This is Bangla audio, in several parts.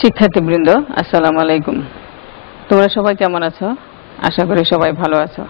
শিক্ষার্থীবৃন্দ, আসসালামু আলাইকুম। তোমরা সবাই কেমন আছো? আশা করি সবাই ভালো আছো।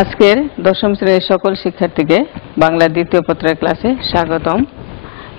আজকের দশম শ্রেণির সকল শিক্ষার্থীকে বাংলা দ্বিতীয় পত্রের ক্লাসে স্বাগতম।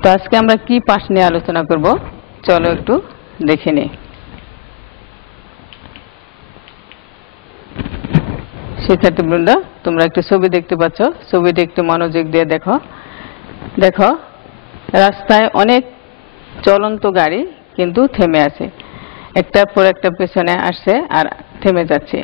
তো আজকে আমরা কি পাঠ নিয়ে আলোচনা করব? চলো একটু দেখে নিই। শিক্ষার্থীবৃন্দ, তোমরা একটু ছবি দেখতে পাচ্ছ। ছবিটা একটু মনোযোগ দিয়ে দেখো। দেখো, রাস্তায় অনেক চলন্ত গাড়ি কিন্তু থেমে আছে। একটার পর একটা পেছনে আসছে আর থেমে যাচ্ছে।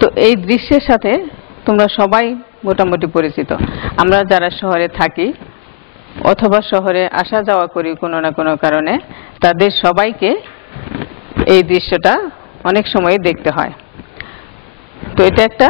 তো এই দৃশ্যের সাথে তোমরা সবাই মোটামুটি পরিচিত। আমরা যারা শহরে থাকি অথবা শহরে আসা যাওয়া করি কোনো না কোনো কারণে, তাদের সবাইকে এই দৃশ্যটা অনেক সময় দেখতে হয়। তো এটা একটা,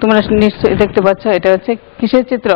তোমরা নিশ্চয়ই দেখতে পাচ্ছ, এটা হচ্ছে কিসের চিত্র?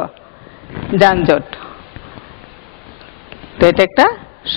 যানজট। তো এটা একটা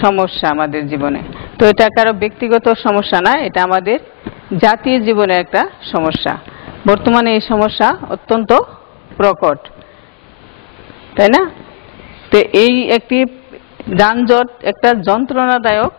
সমস্যা আমাদের জীবনে। তো এটা কারও ব্যক্তিগত সমস্যা না, এটা আমাদের জাতীয় জীবনের একটা সমস্যা। বর্তমানে এই সমস্যা অত্যন্ত প্রকট, তাই না? তো এই একটি যানজট একটা যন্ত্রণাদায়ক,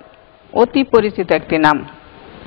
অতি পরিচিত একটি নাম,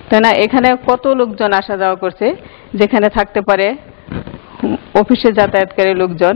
তাই না? এখানে কত লোকজন আসা যাওয়া করছে, যেখানে থাকতে পারে অফিসে যাতায়াতকারী লোকজন,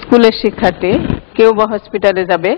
স্কুলের শিক্ষার্থী, কেউ বা হসপিটালে যাবে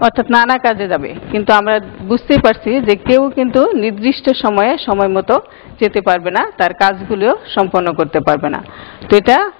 অর্থাৎ নানা কাজে যাবে। কিন্তু আমরা বুঝতেই পারছি যে কেউ কিন্তু নির্দিষ্ট সময়ে সময় মতো যেতে পারবে না, তার কাজগুলো সম্পন্ন করতে পারবে না। তো এটা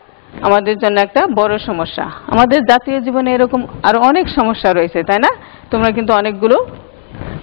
আমাদের জন্য একটা বড় সমস্যা। আমাদের জাতীয় জীবনে এরকম আরও অনেক সমস্যা রয়েছে, তাই না? তোমরা কিন্তু অনেকগুলো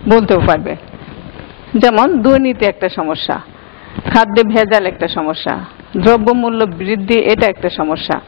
বলতেও পারবে। যেমন দুর্নীতি একটা সমস্যা, খাদ্যে ভেজাল একটা সমস্যা, দ্রব্যমূল্য বৃদ্ধি এটা একটা সমস্যা,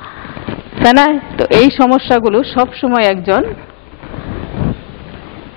তাই না? তো এই সমস্যাগুলো সবসময় একজন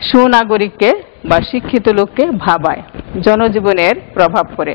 সুনাগরিককে বা শিক্ষিত লোককে ভাবায়, জনজীবনের প্রভাব পড়ে।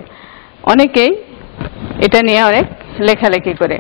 অনেকেই এটা নিয়ে অনেক লেখালেখি করে।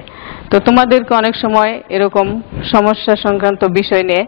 তো তোমাদেরকে অনেক সময় এরকম সমস্যা সংক্রান্ত বিষয় নিয়ে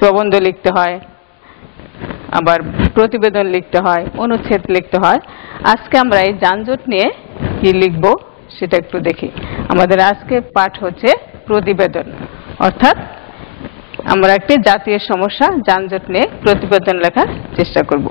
প্রবন্ধ লিখতে হয়, আবার প্রতিবেদন লিখতে হয়, অনুচ্ছেদ লিখতে হয়। আজকে আমরা এই যানজট নিয়ে কি লিখব সেটা একটু দেখি। আমাদের আজকে পাঠ হচ্ছে প্রতিবেদন, অর্থাৎ আমরা একটি জাতীয় সমস্যা, যানজট নিয়ে প্রতিবেদন লেখার চেষ্টা করব।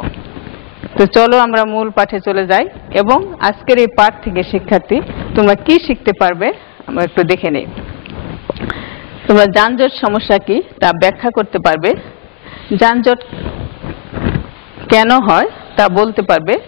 তো চলো আমরা মূল পাঠে চলে যাই এবং আজকের এই পাঠ থেকে শিক্ষার্থী, তোমরা কি শিখতে পারবে আমরা একটু দেখে নেই। তোমরা যানজট সমস্যা কি তা ব্যাখ্যা করতে পারবে। যানজট কেন হয় তা বলতে পারবে।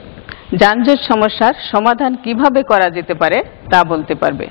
যানজট সমস্যার সমাধান কীভাবে করা যেতে পারে তা বলতে পারবে।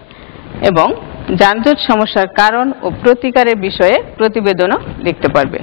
এবং যানজট সমস্যার কারণ ও প্রতিকারের বিষয়ে প্রতিবেদনও লিখতে পারবে।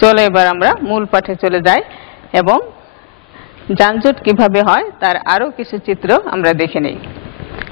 চলো এবার আমরা মূল পাঠে চলে যাই এবং যানজট কীভাবে হয় তার আরও কিছু চিত্র আমরা দেখে নেই।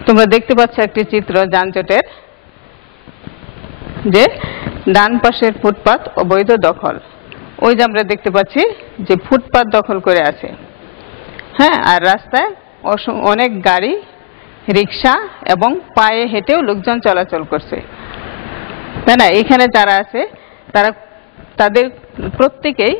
তোমরা দেখতে পাচ্ছ একটি চিত্র যানজটের, যে ডান পাশের ফুটপাত অবৈধ দখল। ওই যে আমরা দেখতে পাচ্ছি যে ফুটপাত দখল করে আছে। হ্যাঁ আর রাস্তায় অনেক গাড়ি রিক্সা এবং পায়ে হেঁটেও লোকজন চলাচল করছে। তাই না, এখানে যারা আছে, তারা, তাদের প্রত্যেকেই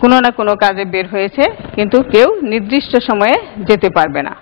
কোনো না কোনো কাজে বের হয়েছে, কিন্তু কেউ নির্দিষ্ট সময়ে যেতে পারবে না।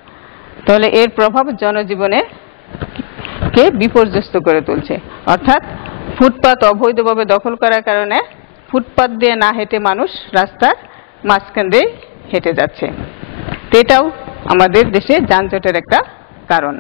তাহলে এর প্রভাব জনজীবনে কে বিপর্যস্ত করে তুলছে? অর্থাৎ ফুটপাত অবৈধভাবে দখল করার কারণে ফুটপাত দিয়ে না হেঁটে মানুষ রাস্তার মাঝখান দিয়ে হেঁটে যাচ্ছে। তো এটাও আমাদের দেশে যানজটের একটা কারণ।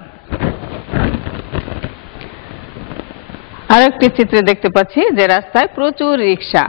আরেকটি চিত্রে দেখতে পাচ্ছি যে রাস্তায় প্রচুর রিক্সা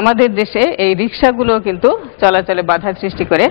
আমাদের দেশে এই রিক্সাগুলো কিন্তু চলাচলে বাধা সৃষ্টি করে।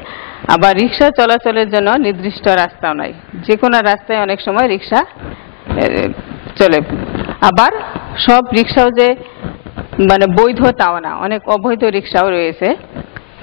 আবার রিক্সা চলাচলের জন্য নির্দিষ্ট রাস্তাও নাই। যে কোনো রাস্তায় অনেক সময় রিক্সা চলে। আবার সব রিক্সাও যে মানে বৈধ তাও না, অনেক অবৈধ রিক্সাও রয়েছে।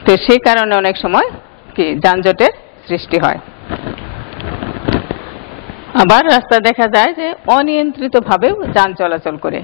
তো সেই কারণে অনেক সময় কি যানজটের সৃষ্টি হয়। আবার রাস্তা দেখা যায় যে অনিয়ন্ত্রিতভাবেও যান চলাচল করে।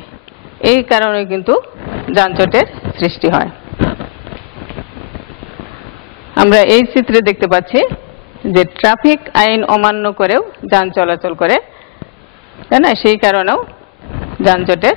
এই কারণে কিন্তু যানজটের সৃষ্টি হয়। আমরা এই চিত্রে দেখতে পাচ্ছি যে ট্রাফিক আইন অমান্য করেও যান চলাচল করে, তাই না? সেই কারণেও যানজটের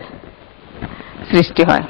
সৃষ্টি হয়।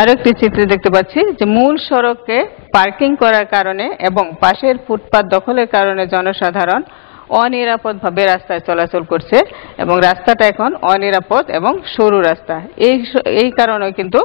আরও একটি চিত্রে দেখতে পাচ্ছি যে মূল সড়কে পার্কিং করার কারণে এবং পাশের ফুটপাত দখলের কারণে জনসাধারণ অনিরাপদভাবে রাস্তায় চলাচল করছে এবং রাস্তাটা এখন অনিরাপদ এবং সরু রাস্তা। এই এই কারণে কিন্তু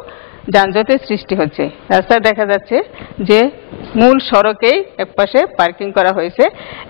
যানজটের সৃষ্টি হচ্ছে। রাস্তায় দেখা যাচ্ছে যে মূল সড়কেই একপাশে পার্কিং করা হয়েছে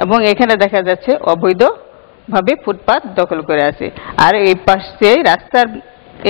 এবং এখানে দেখা যাচ্ছে অবৈধভাবে ফুটপাত দখল করে আছে। আর এই পাশে রাস্তার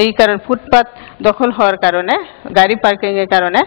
এই কারণ ফুটপাত দখল হওয়ার কারণে, গাড়ি পার্কিং এর কারণে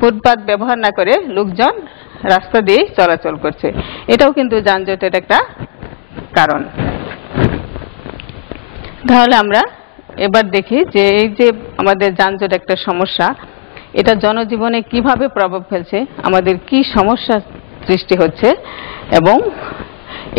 ফুটপাত ব্যবহার না করে লোকজন রাস্তা দিয়ে চলাচল করছে। এটাও কিন্তু যানজটের একটা কারণ। তাহলে আমরা এবার দেখি যে এই যে আমাদের যানজট একটা সমস্যা, এটা জনজীবনে কীভাবে প্রভাব ফেলছে, আমাদের কি সমস্যা সৃষ্টি হচ্ছে এবং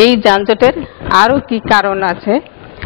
এই যানজটের আরও কি কারণ আছে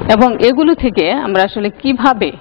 এবং এগুলো থেকে আমরা আসলে কীভাবে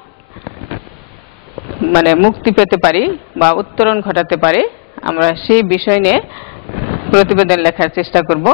মানে মুক্তি পেতে পারি বা উত্তরণ ঘটাতে পারি, আমরা সেই বিষয় নিয়ে প্রতিবেদন লেখার চেষ্টা করব।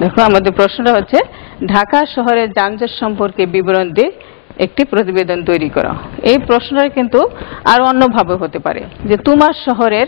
দেখো, আমাদের প্রশ্নটা হচ্ছে, ঢাকা শহরের যানজট সম্পর্কে বিবরণ দিয়ে একটি প্রতিবেদন তৈরি করো। এই প্রশ্নটা কিন্তু আরও অন্যভাবে হতে পারে, যে তোমার শহরের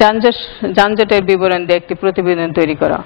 যানজট, যানজটের বিবরণ দিয়ে একটি প্রতিবেদন তৈরি করা।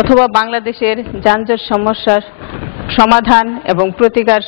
অথবা বাংলাদেশের যানজট সমস্যার সমাধান এবং প্রতিকার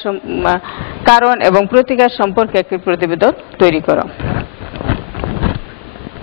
কারণ এবং প্রতিকার সম্পর্কে একটি প্রতিবেদন তৈরি করো।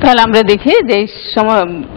তাহলে আমরা দেখি যে এই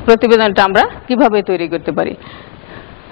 প্রতিবেদনটা আমরা কীভাবে তৈরি করতে পারি।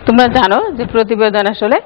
তোমরা জানো যে প্রতিবেদন আসলে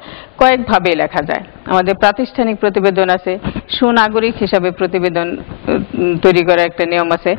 কয়েকভাবে লেখা যায়। আমাদের প্রাতিষ্ঠানিক প্রতিবেদন আছে, সুনাগরিক হিসাবে প্রতিবেদন তৈরি করার একটা নিয়ম আছে।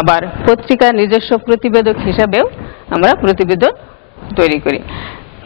আবার পত্রিকার নিজস্ব প্রতিবেদক হিসাবেও আমরা প্রতিবেদন তৈরি করি।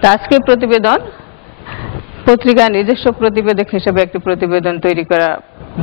তা আজকে প্রতিবেদন, পত্রিকার নিজস্ব প্রতিবেদক হিসেবে একটি প্রতিবেদন তৈরি করা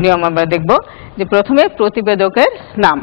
নিয়ম আমরা দেখব যে প্রথমে প্রতিবেদকের নাম।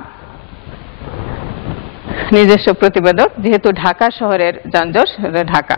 নিজস্ব প্রতিবেদক, যেহেতু ঢাকা শহরের যানজট ঢাকা।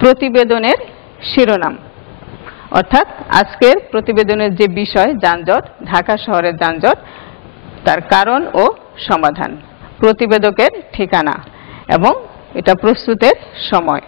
প্রতিবেদনের শিরোনাম, অর্থাৎ আজকের প্রতিবেদনের যে বিষয়, যানজট, ঢাকা শহরের যানজট তার কারণ ও সমাধান, প্রতিবেদকের ঠিকানা এবং এটা প্রস্তুতের সময়।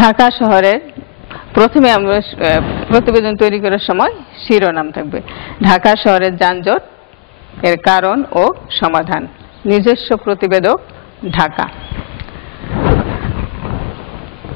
ঢাকা শহরের প্রথমে আমরা প্রতিবেদন তৈরি করার সময় শিরোনাম থাকবে। ঢাকা শহরের যানজট এর কারণ ও সমাধান। নিজস্ব প্রতিবেদক ঢাকা।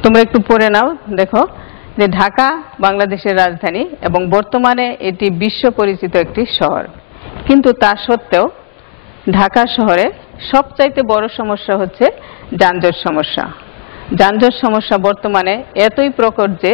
তোমরা একটু পড়ে নাও, দেখো, যে ঢাকা, বাংলাদেশের রাজধানী এবং বর্তমানে এটি বিশ্ব পরিচিত একটি শহর। কিন্তু তা সত্ত্বেও ঢাকা শহরে সবচাইতে বড় সমস্যা হচ্ছে যানজট সমস্যা। যানজট সমস্যা বর্তমানে এতই প্রকট যে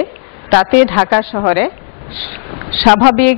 তাতে ঢাকা শহরে স্বাভাবিক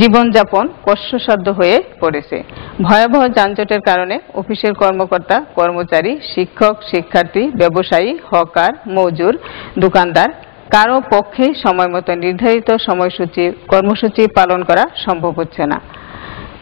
জীবনযাপন কষ্টসাধ্য হয়ে পড়েছে। ভয়াবহ যানজটের কারণে অফিসের কর্মকর্তা, কর্মচারী, শিক্ষক, শিক্ষার্থী, ব্যবসায়ী, হকার, মজুর, দোকানদার, কারও পক্ষেই সময় মতো নির্ধারিত সময়সূচি, কর্মসূচি পালন করা সম্ভব হচ্ছে না।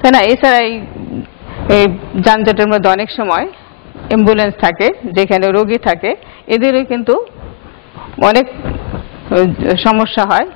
তাই না? এছাড়া এই যানজটের মধ্যে অনেক সময় অ্যাম্বুলেন্স থাকে, যেখানে রোগী থাকে, এদেরও কিন্তু অনেক সমস্যা হয়।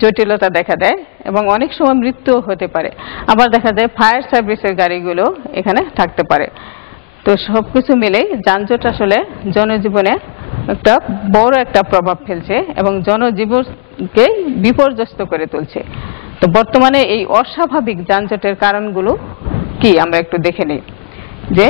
জটিলতা দেখা দেয় এবং অনেক সময় মৃত্যুও হতে পারে। আবার দেখা যায় ফায়ার সার্ভিসের গাড়িগুলো এখানে থাকতে পারে। তো সব কিছু মিলেই যানজট আসলে জনজীবনে একটা বড় একটা প্রভাব ফেলছে এবং জনজীবনকে বিপর্যস্ত করে তুলছে। তো বর্তমানে এই অস্বাভাবিক যানজটের কারণগুলো কি আমরা একটু দেখে নিই। যে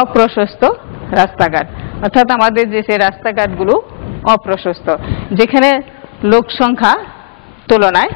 অপ্রশস্ত রাস্তাঘাট, অর্থাৎ আমাদের যে রাস্তাঘাটগুলো অপ্রশস্ত, যেখানে লোক সংখ্যা তুলনায়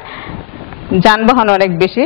যানবাহন অনেক বেশি।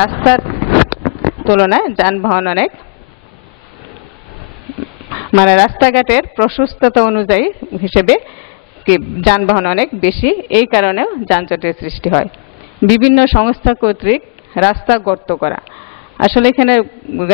রাস্তার তুলনায় যানবাহন অনেক মানে রাস্তাঘাটের প্রশস্ততা অনুযায়ী হিসেবে যানবাহন অনেক বেশি। এই কারণেও যানজটের সৃষ্টি হয়। বিভিন্ন সংস্থা কর্তৃক রাস্তা গর্ত করা। আসলে এখানে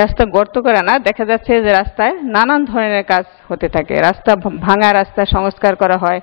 রাস্তা গর্ত করা না, দেখা যাচ্ছে যে রাস্তায় নানান ধরনের কাজ হতে থাকে। রাস্তা ভাঙা রাস্তা সংস্কার করা হয়।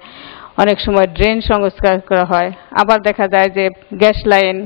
অনেক সময় ড্রেন সংস্কার করা হয়। আবার দেখা যায় যে গ্যাস লাইন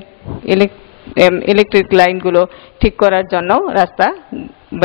ইলেকট্রিক লাইনগুলো ঠিক করার জন্য রাস্তা,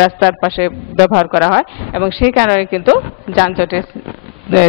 রাস্তার পাশে ব্যবহার করা হয় এবং সেই কারণে কিন্তু যানজটের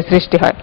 সৃষ্টি হয়।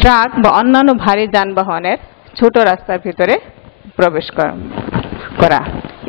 ট্রাক বা অন্যান্য ভারী যানবাহনের ছোট রাস্তার ভিতরে প্রবেশ করা।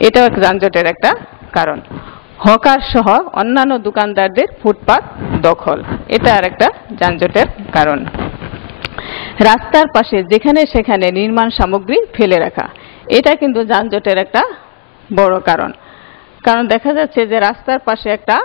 এটাও যানজটের একটা কারণ। হকার সহ অন্যান্য দোকানদারদের ফুটপাত দখল। এটা আর একটা যানজটের কারণ। রাস্তার পাশে যেখানে সেখানে নির্মাণ সামগ্রী ফেলে রাখা। এটা কিন্তু যানজটের একটা বড় কারণ। কারণ দেখা যাচ্ছে যে রাস্তার পাশে একটা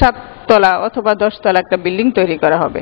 সাততলা অথবা দশতলা একটা বিল্ডিং তৈরি করা হবে।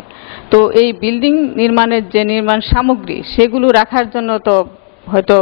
তো এই বিল্ডিং নির্মাণের যে নির্মাণ সামগ্রী, সেগুলো রাখার জন্য তো হয়তো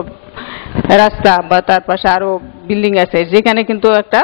রাস্তা বা তার পাশে আরও বিল্ডিং আছে, যেখানে কিন্তু একটা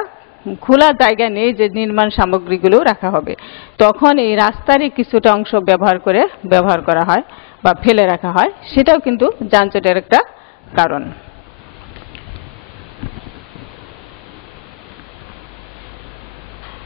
খোলা জায়গা নেই যে নির্মাণ সামগ্রীগুলো রাখা হবে। তখন এই রাস্তারই কিছুটা অংশ ব্যবহার করে ব্যবহার করা হয় বা ফেলে রাখা হয়। সেটাও কিন্তু যানজটের একটা কারণ।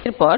এরপর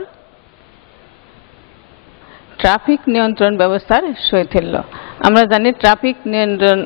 ট্রাফিক নিয়ন্ত্রণ ব্যবস্থার শৈথিল্য। আমরা জানি ট্রাফিক নিয়ন্ত্রণ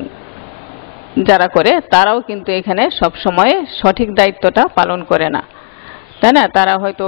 যারা করে, তারাও কিন্তু এখানে সব সময় সঠিক দায়িত্বটা পালন করে না। তাই না? তারা হয়তো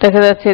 দেখা যাচ্ছে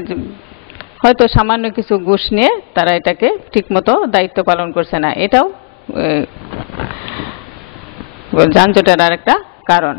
হয়তো সামান্য কিছু ঘুষ নিয়ে তারা এটাকে ঠিকমতো দায়িত্ব পালন করছে না। এটাও যানজটের আর একটা কারণ।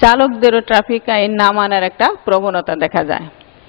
চালকদেরও ট্রাফিক আইন না মানার একটা প্রবণতা দেখা যায়।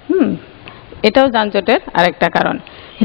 হুম, এটাও যানজটের আরেকটা কারণ।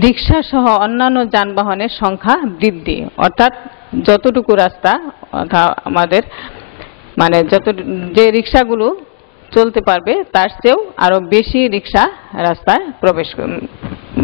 রিক্সা সহ অন্যান্য যানবাহনের সংখ্যা বৃদ্ধি। অর্থাৎ যতটুকু রাস্তা আমাদের মানে যত, যে রিক্সাগুলো চলতে পারবে, তার চেয়েও আরও বেশি রিক্সা রাস্তায় প্রবেশ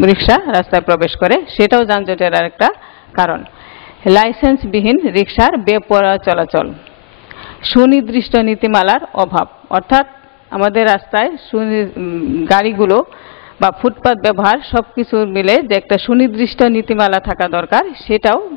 রিক্সা রাস্তায় প্রবেশ করে। সেটাও যানজটের আরেকটা কারণ। লাইসেন্সবিহীন রিক্সার বেপরোয়া চলাচল। সুনির্দিষ্ট নীতিমালার অভাব। অর্থাৎ আমাদের রাস্তায় গাড়িগুলো বা ফুটপাত ব্যবহার সব কিছু মিলে যে একটা সুনির্দিষ্ট নীতিমালা থাকা দরকার, সেটাও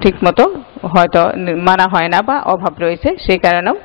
ঠিকমতো হয়তো মানা হয় না বা অভাব রয়েছে। সেই কারণেও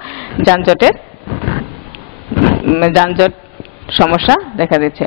যানজটের যানজট সমস্যা দেখা দিচ্ছে।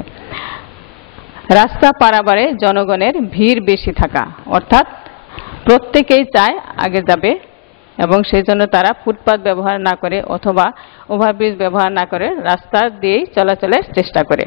রাস্তা পারাবারে জনগণের ভিড় বেশি থাকা, অর্থাৎ প্রত্যেকেই চায় আগে যাবে এবং সেই জন্য তারা ফুটপাত ব্যবহার না করে অথবা ওভারব্রিজ ব্যবহার না করে রাস্তা দিয়েই চলাচলের চেষ্টা করে।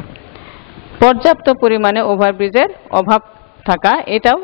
পর্যাপ্ত পরিমাণে ওভারব্রিজের অভাব থাকা এটাও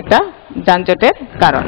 একটা যানজটের কারণ।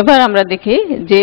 এবার আমরা দেখি যে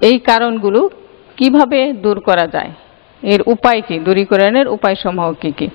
এই কারণগুলো কীভাবে দূর করা যায়? এর উপায় কি? দূরীকরণের উপায়সমূহ কি কি?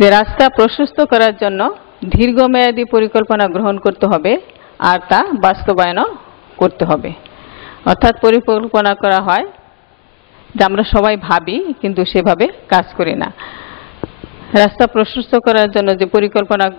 যে রাস্তা প্রশস্ত করার জন্য দীর্ঘমেয়াদী পরিকল্পনা গ্রহণ করতে হবে আর তা বাস্তবায়নও করতে হবে। অর্থাৎ পরিকল্পনা করা হয় যে আমরা সবাই ভাবি কিন্তু সেভাবে কাজ করি না। রাস্তা প্রশস্ত করার জন্য যে পরিকল্পনা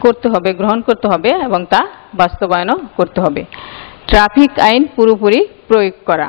করতে হবে, গ্রহণ করতে হবে এবং তা বাস্তবায়নও করতে হবে। ট্রাফিক আইন পুরোপুরি প্রয়োগ করা।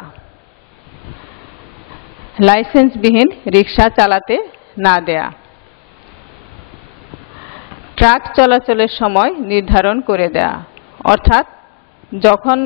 লাইসেন্সবিহীন রিক্সা চালাতে না দেয়া। ট্রাক চলাচলের সময় নির্ধারণ করে দেয়া। অর্থাৎ যখন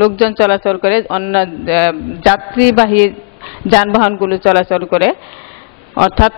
লোকজন চলাচল করে, অন্য যাত্রীবাহী যানবাহনগুলো চলাচল করে, অর্থাৎ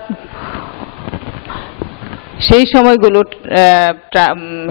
সেই সময়গুলো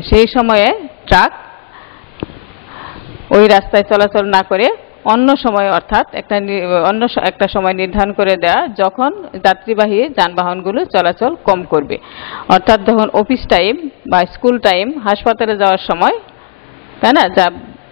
সেই সময়ে ট্রাক ওই রাস্তায় চলাচল না করে অন্য সময় অর্থাৎ একটা অন্য একটা সময় নির্ধারণ করে দেওয়া যখন যাত্রীবাহী যানবাহনগুলো চলাচল কম করবে। অর্থাৎ যখন অফিস টাইম বা স্কুল টাইম হাসপাতালে যাওয়ার সময়, তাই না? যা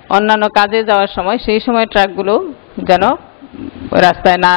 অন্যান্য কাজে যাওয়ার সময়, সেই সময় ট্রাকগুলো যেন রাস্তায় না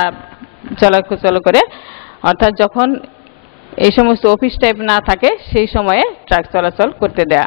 চলাচল করে। অর্থাৎ যখন এই সমস্ত অফিস টাইপ না থাকে, সেই সময়ে ট্রাক চলাচল করতে দেয়া।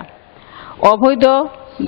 অবৈধ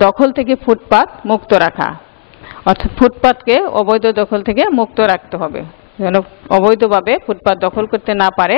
দখল থেকে ফুটপাত মুক্ত রাখা। অর্থাৎ ফুটপাতকে অবৈধ দখল থেকে মুক্ত রাখতে হবে। যেন অবৈধভাবে ফুটপাত দখল করতে না পারে,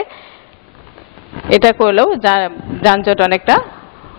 এটা করলেও যানজট অনেকটা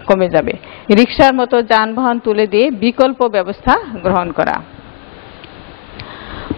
কমে যাবে। রিক্সার মতো যানবাহন তুলে দিয়ে বিকল্প ব্যবস্থা গ্রহণ করা।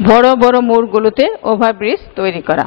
বড় বড় মোড়গুলোতে ওভারব্রিজ তৈরি করা।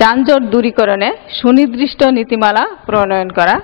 যানজট দূরীকরণে সুনির্দিষ্ট নীতিমালা প্রণয়ন করা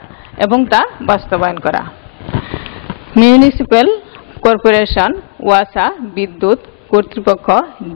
এবং তা বাস্তবায়ন করা। মিউনিসিপ্যাল কর্পোরেশন, ওয়াসা বিদ্যুৎ কর্তৃপক্ষ,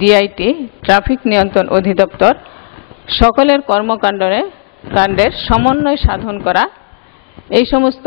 ডিআইটি, ট্রাফিক নিয়ন্ত্রণ অধিদপ্তর সকলের কর্মকাণ্ডে কাণ্ডের সমন্বয় সাধন করা। এই সমস্ত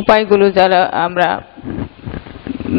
উপায়গুলো যারা আমরা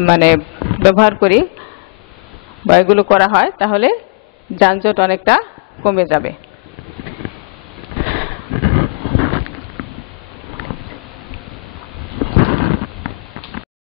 মানে ব্যবহার করি বা এগুলো করা হয়, তাহলে যানজট অনেকটা কমে যাবে।